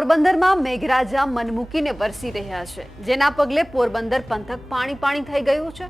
પોરબંદરમાં મેઘરાજા મનમૂકીને વરસી રહ્યા છે, જેના પગલે પોરબંદર પંથક પાણી પાણી થઈ ગયું છે.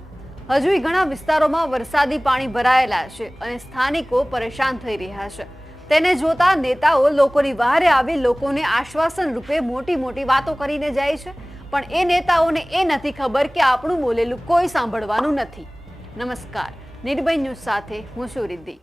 હજુય ઘણા વિસ્તારોમાં વરસાદી પાણી ભરાયેલા છે અને સ્થાનિકો પરેશાન થઈ રહ્યા છે. તેને જોતા નેતાઓ લોકોની વહારે આવી લોકોને આશ્વાસન રૂપે મોટી મોટી વાતો કરીને જાય છે, પણ એ નેતાઓને એ નથી ખબર કે આપણું બોલેલું કોઈ સાંભળવાનું નથી. નમસ્કાર, નિર્ભય ન્યૂઝ સાથે હું છું રિદ્ધિ.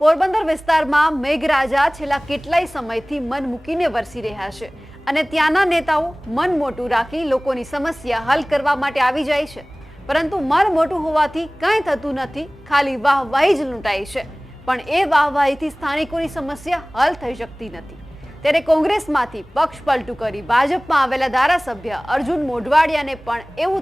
પોરબંદર વિસ્તારમાં મેઘરાજા છેલ્લા કેટલાય સમયથી મન મૂકીને વરસી રહ્યા છે અને ત્યાંના નેતાઓ મન મોટું રાખી લોકોની સમસ્યા હલ કરવા માટે આવી જાય છે. પરંતુ મન મોટું હોવાથી કાંઈ થતું નથી, ખાલી વાહવાહી જ લૂંટાય છે. પણ એ વાહવાહીથી સ્થાનિકોની સમસ્યા હલ થઈ શકતી નથી. ત્યારે કોંગ્રેસમાંથી પક્ષ પલટું કરી ભાજપમાં આવેલા ધારાસભ્ય અર્જુન મોઢવાડિયાને પણ એવું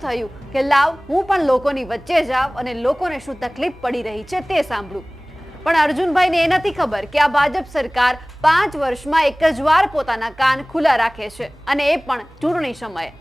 થયું કે લાવ, હું પણ લોકોની વચ્ચે જાઉં અને લોકોને શું તકલીફ પડી રહી છે તે સાંભળું. પણ અર્જુનભાઈને એ નથી ખબર કે આ ભાજપ સરકાર પાંચ વર્ષમાં એક જ વાર પોતાના કાન ખુલ્લા રાખે છે અને એ પણ ચૂંટણી સમયે.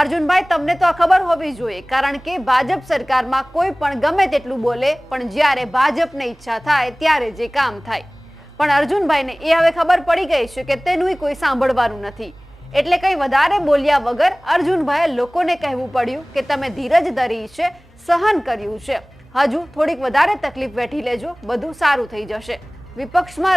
અર્જુનભાઈ, તમને તો આ ખબર હોવી જોઈએ, કારણ કે ભાજપ સરકારમાં કોઈ પણ ગમે તેટલું બોલે, પણ જ્યારે ભાજપને ઈચ્છા થાય ત્યારે જે કામ થાય. પણ અર્જુનભાઈને એ હવે ખબર પડી ગઈ છે કે તેનું કોઈ સાંભળવાનું નથી. એટલે કંઈ વધારે બોલ્યા વગર અર્જુનભાઈએ લોકોને કહેવું પડ્યું કે તમે ધીરજ ધરી છે, સહન કર્યું છે. હજુ થોડીક વધારે તકલીફ વેઠી લેજો, બધું સારું થઈ જશે. વિપક્ષમાં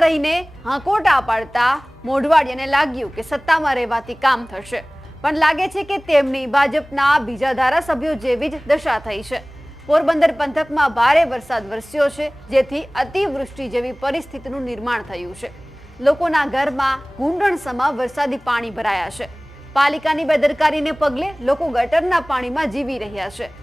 રહીને હાંકોટા પાડતા મોઢવાડિયાને લાગ્યું કે સત્તામાં રહેવાથી કામ થશે. પણ લાગે છે કે તેમની ભાજપના બીજા ધારાસભ્યો જેવી જ દશા થઈ છે. પોરબંદર પંથકમાં ભારે વરસાદ વરસ્યો છે, જેથી અતિવૃષ્ટિ જેવી પરિસ્થિતિનું નિર્માણ થયું છે. લોકોના ઘરમાં ઘૂંટણસમાં વરસાદી પાણી ભરાયા છે. પાલિકાની બેદરકારીને પગલે લોકો ગટરના પાણીમાં જીવી રહ્યા છે.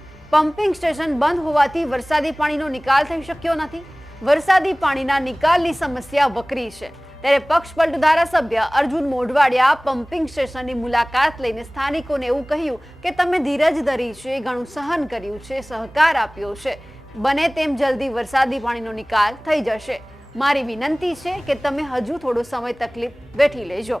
પમ્પિંગ સ્ટેશન બંધ હોવાથી વરસાદી પાણીનો નિકાલ થઈ શક્યો નથી. વરસાદી પાણીના નિકાલની સમસ્યા વકરી છે. ત્યારે પક્ષ પલટુ ધારાસભ્ય અર્જુન મોઢવાડિયા પમ્પિંગ સ્ટેશનની મુલાકાત લઈને સ્થાનિકોને એવું કહ્યું કે તમે ધીરજ ધરી છે, ઘણું સહન કર્યું છે, સહકાર આપ્યો છે. બને તેમ જલ્દી વરસાદી પાણીનો નિકાલ થઈ જશે. મારી વિનંતી છે કે તમે હજુ થોડો સમય તકલીફ વેઠી લેજો.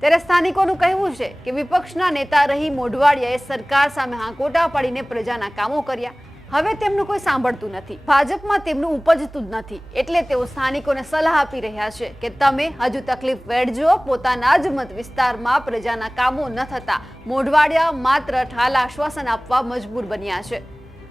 ત્યારે સ્થાનિકોનું કહેવું છે કે વિપક્ષના નેતા રહી મોઢવાડિયાએ સરકાર સામે હાંકોટા પાડીને પ્રજાના કામો કર્યા. હવે તેમનું કોઈ સાંભળતું નથી. ભાજપમાં તેમનું ઉપજતું જ નથી. એટલે તેઓ સ્થાનિકોને સલાહ આપી રહ્યા છે કે તમે હજુ તકલીફ વેડજો, પોતાના જ મત વિસ્તારમાં પ્રજાના કામો ન થતા. મોઢવાડિયા માત્ર ઠાલ આશ્વાસન આપવા મજબૂર બન્યા છે.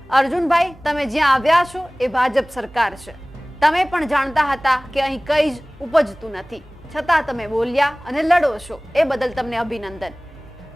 અર્જુનભાઈ, તમે જ્યાં આવ્યા છો એ ભાજપ સરકાર છે. તમે પણ જાણતા હતા કે અહીં કંઈ જ ઉપજતું નથી. છતાં તમે બોલ્યા અને લડો છો. એ બદલ તમને અભિનંદન.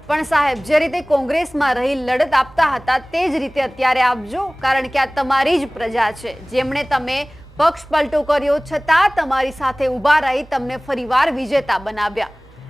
પણ સાહેબ, જે રીતે કોંગ્રેસમાં રહી લડત આપતા હતા તે જ રીતે અત્યારે આપજો, કારણ કે આ તમારી જ પ્રજા છે. જેમણે તમે પક્ષ પલટો કર્યો, છતાં તમારી સાથે ઊભા રહી તમને ફરીવાર વિજેતા બનાવ્યા.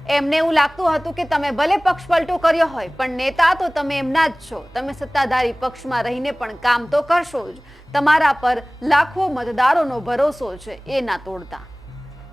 એમને એવું લાગતું હતું કે તમે ભલે પક્ષ પલટો કર્યો હોય, પણ નેતા તો તમે એમના જ છો. તમે સત્તાધારી પક્ષમાં રહીને પણ કામ તો કરશો જ. તમારા પર લાખો મતદારોનો ભરોસો છે, એ ના તોડતા.